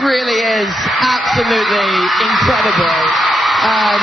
really is absolutely incredible. Um,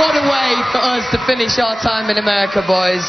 what a way for us to finish our time in America, boys.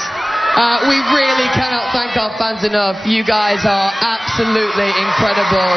Uh, we really cannot thank our fans enough. You guys are absolutely incredible.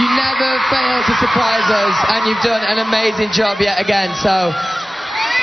You never fail to surprise us, and you've done an amazing job yet again. So,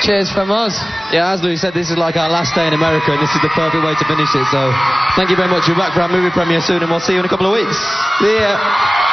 cheers from us. Yeah, as Louis said, this is like our last day in America, and this is the perfect way to finish it. So, thank you very much. You're back for our movie premiere soon, and we'll see you in a couple of weeks. See ya.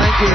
Thank you.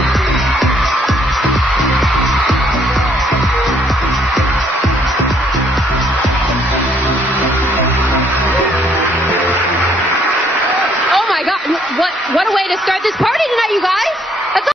Oh my God! What what a way to start this party tonight, you guys!